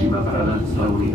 فيما فعلناه السهرونية